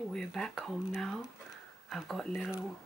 we're back home now. I've got little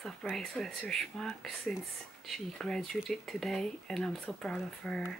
surprise for Sushma since she graduated today and I'm so proud of her.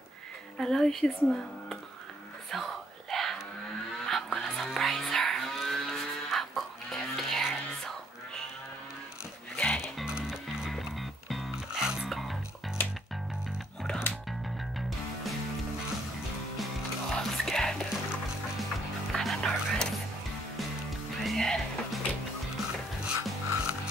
I love you, Shishma. So,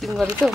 지금 말이죠?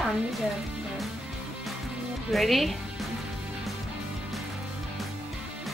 안 돼요. Ready?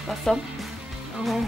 Got some? Oh.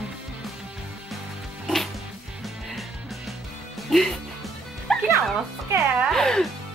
그냥 어떡해.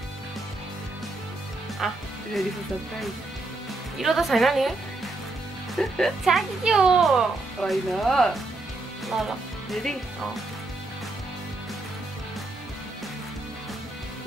Ready for surprise? 이러다 잘 나니? 자기요. Why not? 나라. Ready? 어.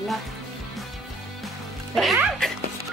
La.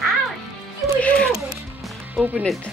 아, 이거 Open it.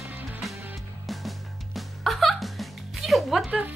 이거 what the?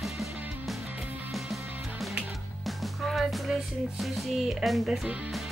Congratulations, Sushi, and this.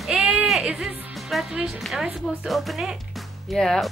Eh, is this Graduation? Am I supposed to open it? Yeah.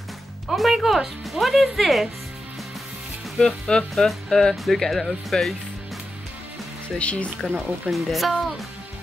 Oh my gosh, what is this? Look at her face. So she's gonna open this. So,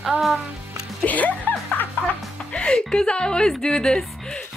um, Cause I always do this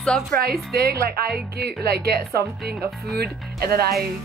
surprise thing. Like I give, like get something, a food, and then I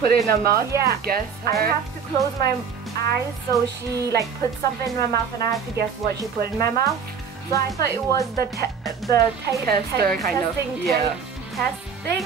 put it in her mouth Yeah. to guess her. I have to close my eyes so she like put something in my mouth and I have to guess what she put in my mouth. So I thought it was the te- the ta- Tester te- kind of, yeah. test thing.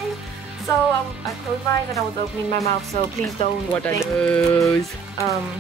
So um, I closed my eyes and I was opening my mouth. So please don't what are think those? um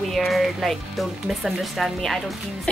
weird. Like don't misunderstand me. I don't use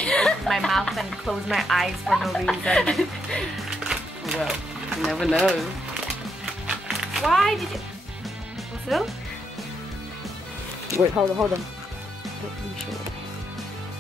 my mouth and close my eyes for no reason. Well, you never know. Why did you? Also, Wait, hold on, hold on. Let me show.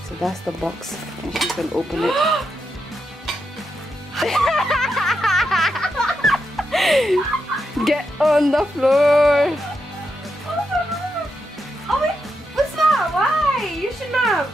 So that's the box, and she can open it. Get on the floor. Oh, oh wait, what's that? Why? You should have.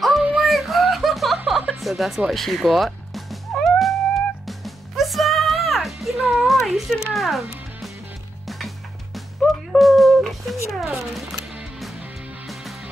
Oh my god! So that's what she got. What's that? You know, you shouldn't have. You, you shouldn't have.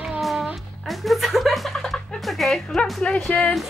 Aw, I feel so It's okay. Congratulations.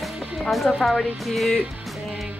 I'm so proud of you. Thanks.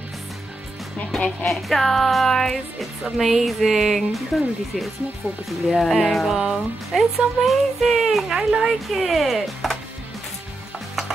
Guys, it's amazing. You can't really see it. It's not focusing. Yeah. There you go. It's amazing. I like it.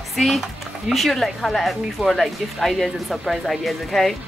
See, you should like holler at me for like gift ideas and surprise ideas. Okay. I'm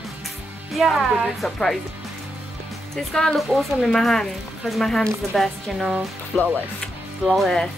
Yeah. good with surprise. So it's gonna look awesome in my hand because my hand's the best, you know. Flawless. Flawless.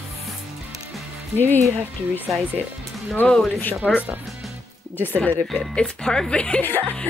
Maybe you have to resize it. No, to this is shop per- and stuff. Just a little bit. It's perfect.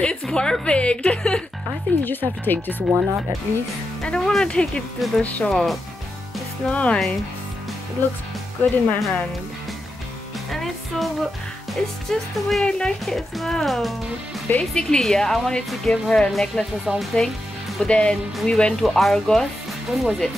it's perfect. I think you just have to take just one out at least. I don't want to take it to the shop. It's nice. It looks good in my hand. And it's so. It's just the way I like it as well. Basically, yeah, I wanted to give her a necklace or something, but then we went to Argos. When was it?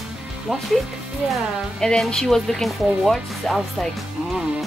Last week? Yeah. And then she was looking for a watch. So I was like, hmm,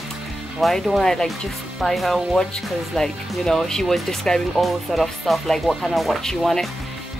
why don't I like just buy her a watch? Cause like you know she was describing all sort of stuff like what kind of watch she wanted.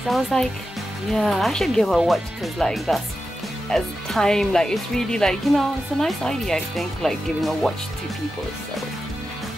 So I was like, yeah, I should give her a watch because like that's as time like it's really like you know it's a nice idea I think like giving a watch to people. So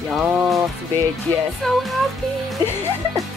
yes, bitch, yes. So happy.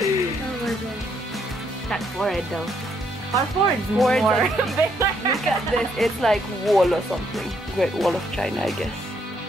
oh my god. That forehead though. Our forehead's Forehead's more. Look at this. It's like wall or something. Great Wall of China, I guess.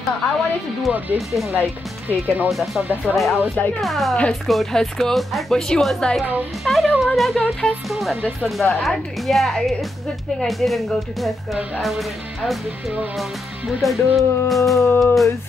Uh, I wanted to do a big thing like cake and all that stuff. That's what I, I was like, yeah. Tesco, Tesco. I But she was like. I don't wanna go Tesco and this and that. I d- yeah, it's a good thing I didn't go to Tesco. I wouldn't. I would be too alone. What are those?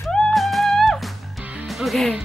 Okay.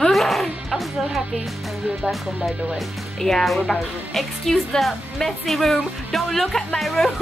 Okay. I'm so happy. And we're back home by the way. Yeah, We're we're back. Excuse the messy room. Don't look at my room.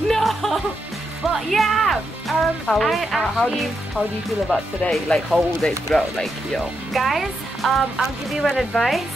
no. But yeah, um, How, I how, how do you how do you feel about today? Like how whole day throughout, like yo. guys, um, I'll give you an advice.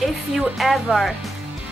If you ever,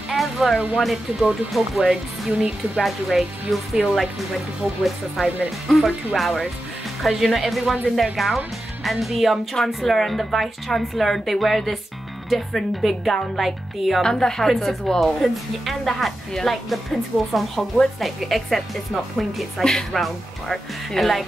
ever wanted to go to Hogwarts, you need to graduate. You'll feel like you went to Hogwarts for five minutes, for two hours, because you know everyone's in their gown, and the um chancellor and the vice chancellor they wear this different big gown like the um And the princip- as well. and the hat Yeah. like the principal from Hogwarts like except it's not pointy it's like a round part Yeah. and like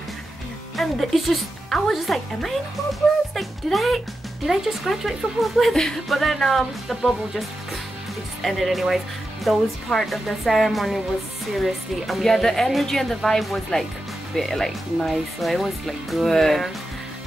and it's just I was just like am I in Hogwarts like did I did I just graduate from Hogwarts but then um the bubble just it just ended anyways those part of the ceremony was seriously amazing Yeah, the energy and the vibe was like bit like nice. So it was like good. Yeah.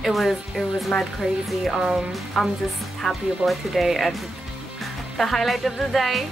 It was it was mad crazy. Um, I'm just happy about today and the highlight of the day,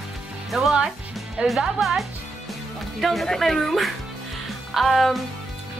the watch, is that watch. Don't look I at my think- room. um,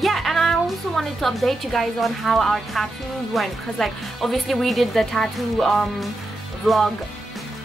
yeah, and I also wanted to update you guys on how our tattoos went, cause like obviously we did the tattoo um vlog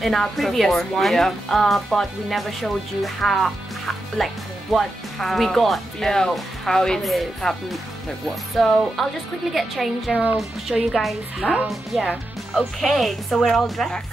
in our previous Before, one, yeah. uh, but we never showed you how, how like what we got. Yeah, and how it it's is. happened. Like what? so I'll just quickly get changed and I'll show you guys how. Yeah. Okay, so we're all dressed.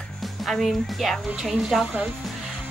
I mean, yeah, we changed our clothes.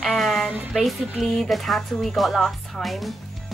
And basically, the tattoo we got last time,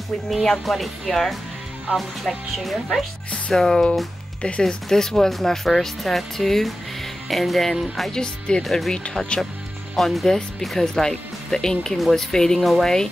with me, I've got it here. Um, would you like to show you first? So this is this was my first tattoo, and then I just did a retouch up on this because like the inking was fading away,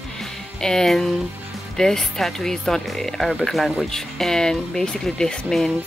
and this tattoo is not Arabic language, and basically this means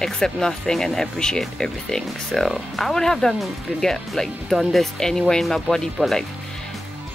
accept nothing and appreciate everything. So I would have done get like done this anywhere in my body, but like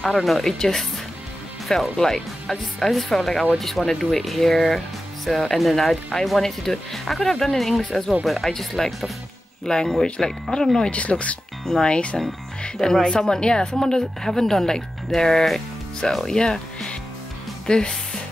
I don't know, it just felt like I just I just felt like I would just want to do it here. So and then I I wanted to do it. I could have done it in English as well, but I just like the language. Like I don't know, it just looks nice and The and right- someone yeah someone does haven't done like their so yeah. This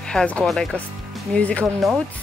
has got like a musical notes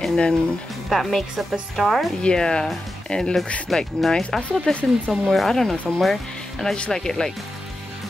and then That makes up a star. yeah, it looks like nice. I saw this in somewhere, I don't know, somewhere, and I just like it. Like,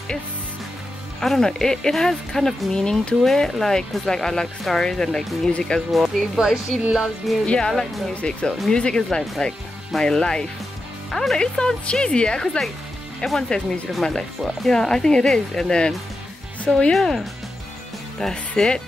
it's, I don't know, it, it has kind of meaning to it, like, cause like I like stars and like music as well. But she loves music. Yeah, I like music, so music is like like my life. I don't know, it sounds cheesy, yeah, cause like everyone says music is my life, but yeah, I think it is. And then, so yeah, that's it.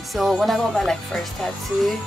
So when I got my like first tattoo,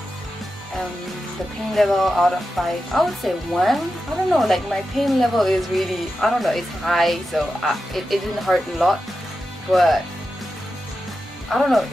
um, the pain level out of five, I would say one. I don't know, like my pain level is really, I don't know, it's high, so I, it, it didn't hurt a lot, but I don't know,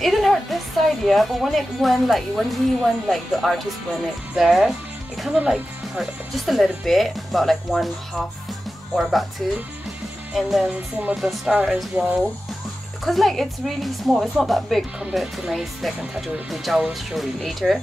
it didn't hurt this side, yeah, but when it went like, when he went like, the artist went it there, it kind of like hurt just a little bit, about like one half or about two, and then same with the star as well. Because like it's really small. It's not that big compared to my second tattoo which I will show you later.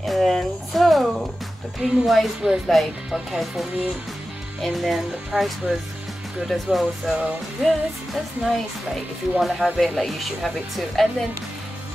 And then so the pain wise was like okay for me. And then the price was good as well. So yeah that's, that's nice. Like if you want to have it like you should have it too. And then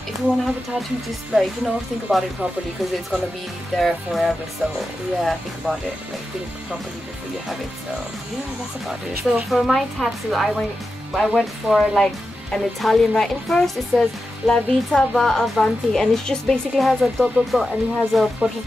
if you want to have a tattoo just like you know think about it properly because it's gonna be there forever so yeah think about it like think properly before you have it so yeah that's about it So for my tattoo, I went I went for like an Italian writing first. It says La Vita Va Avanti, and it just basically has a dot dot dot, and it has a butter,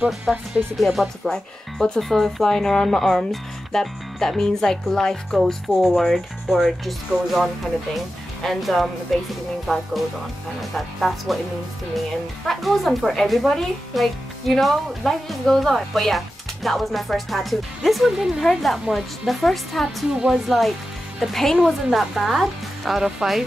but that's basically a butterfly, butterfly flying around my arms. That that means like life goes forward or it just goes on kind of thing. And um, basically means life goes on, kind of. That that's what it means to me, and that goes on for everybody. Like you know, life just goes on. But yeah, that was my first tattoo. This one didn't hurt that much. The first tattoo was like, the pain wasn't that bad. out of five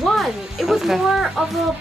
One, it was Okay. more of a,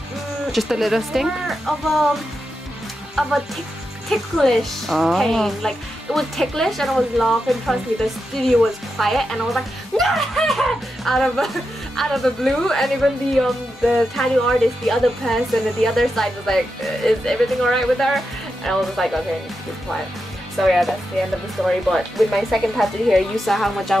mm, just a little stink more of a, of a tick, ticklish Oh. pain. Like it was ticklish, and I was laughing. Trust me, the studio was quiet, and I was like, out of out of the blue, and even the um the tattoo artist, the other person at the other side was like, is everything alright with her? And I was just like, okay, keep quiet. So yeah, that's the end of the story. But with my second tattoo here, you saw how much I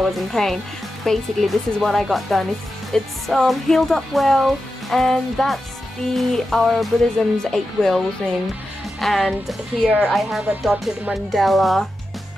was in pain. Basically, this is what I got done. It's it's um healed up well, and that's the our Buddhism's eight will thing. And here I have a dotted mandala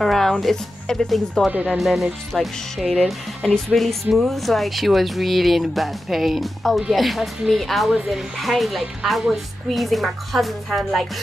around. It's everything's dotted and then it's like shaded and it's really smooth. Like She was really in bad pain. oh yeah, trust me, I was in pain. Like I was squeezing my cousin's hand. Like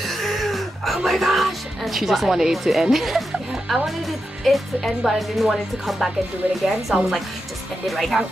oh my gosh. And She just I wanted it to end. want- I wanted it, it to end, but I didn't want it to come back and do it again. So I was like, just end it right now.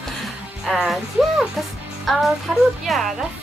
And yeah, that's uh tattoo. Yeah, that's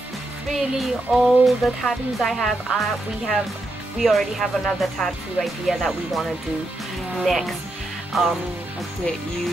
really all the tattoos I have. Uh, we have we already have another tattoo idea that we want to do next. Um, update you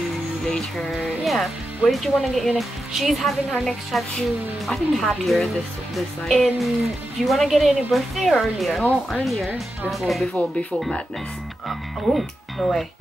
later. yeah. Where did you want to get your next? She's having her next tattoo. I think tattoo here this this side. in. Do you want to get it in your birthday or earlier? no, earlier. Oh, Before okay. before before madness. Oh, no way.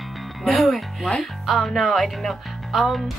No way. What? Oh no, I didn't know. Um,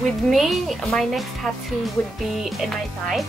with me, my next tattoo would be in my thigh,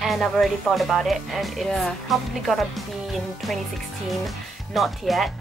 and I've already thought about it, and it's Yeah. probably gonna be in 2016. Not yet,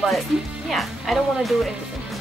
but yeah, I don't want to do it in December.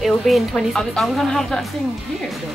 It will be in Are 2016. we, are we gonna have that thing here though?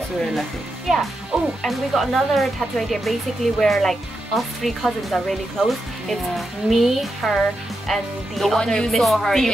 I. Yeah. Oh, and we got another tattoo idea. Basically, where like us three cousins are really close. Yeah. It's me, her, and the, The one other you saw her in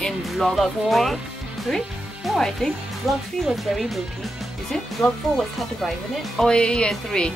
in vlog, vlog four. three. Three? Four, I think. Vlog three was very booty. Is it? Vlog four was Tatabai, wasn't it? Oh yeah, yeah, three.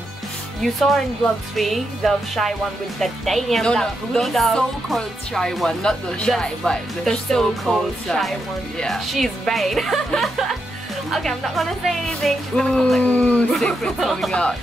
You saw in vlog three the shy one with the damn no, that no, the so-called shy one, not the shy, but the, the so-called shy one. Yeah. She's vain. okay, I'm not gonna say anything. She's gonna Ooh, like, secret coming out.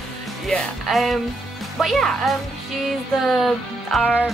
yeah. Um, but yeah, um, she's the our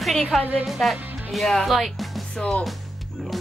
pretty cousin that Yeah. like So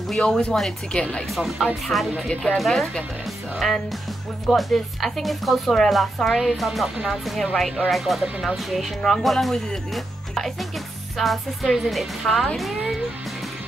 we always wanted to get like something A tattoo together. together. So and we've got this. I think it's called Sorella. Sorry if I'm not pronouncing it right or I got the pronunciation wrong. what language is it? I think it's uh, sisters in Italian.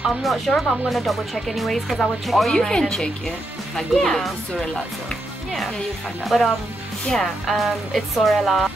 I'm not sure, but I'm gonna double check anyways because I would check. Or it you can and- check it. Like Google Yeah. it Sorella. So Yeah. yeah, you'll find out. But um, yeah, um, it's Sorella.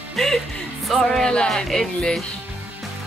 Sorella. in It's, English.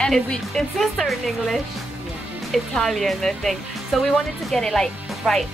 And it's, we it's sister in English, yeah. Italian, I think. So we wanted to get it like right,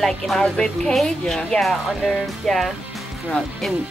like in our Under the rib boobs, cage. yeah. under yeah. Right. In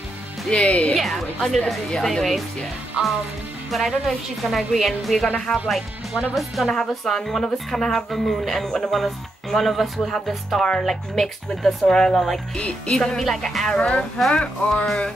yeah, yeah, yeah. Yeah, under the boobs yeah, anyways. yeah. Um, but I don't know if she's gonna agree, and we're gonna have like one of us gonna have a sun, one of us gonna have the moon, and one of us one of us will have the star like mixed with the Sorella. Like E- it's gonna be like an arrow. her, her or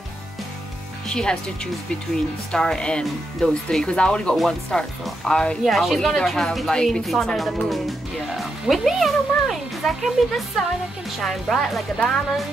she has to choose between star and those three because I only got one star so I Yeah, I she's gonna choose have like between between sun and the moon. yeah With me, I don't mind, cause I can be the sun, I can shine bright like a diamond,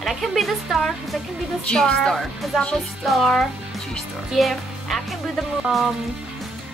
and I can be the star, cause I can be the star, star. cause I'm a star. star. G star Yeah, I can be the moon. Um,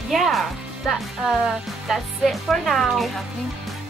yeah, that uh, that's it for now.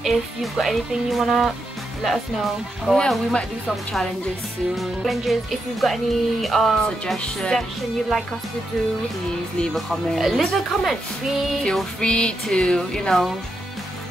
If you've got anything you wanna let us know. oh yeah we might do some challenges soon Challenges. If you've got any um, Suggestion. suggestion you'd like us to do, please leave a comment uh, leave a comment. We feel free to you know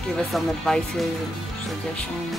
give us some advices and suggestions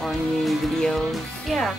or new videos yeah,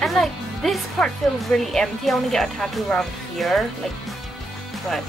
and like this part feels really empty. I want to get a tattoo around here, like, but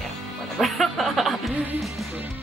yeah, whatever.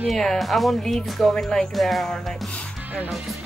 yeah, I want leaves going like there or like I don't know, just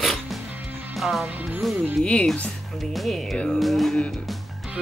um Ooh, leaves leaves. Ooh.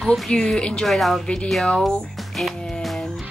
Hope you enjoyed our video and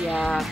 yeah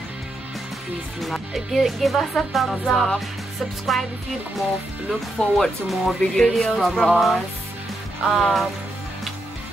please like give, give us a thumbs, thumbs up. up Subscribe if you look more look forward to more videos, Videos from, from us um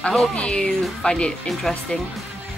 i hope yeah. you find it interesting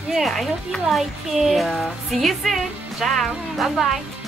yeah, I hope you like it. yeah See you soon. Ciao. Bye bye.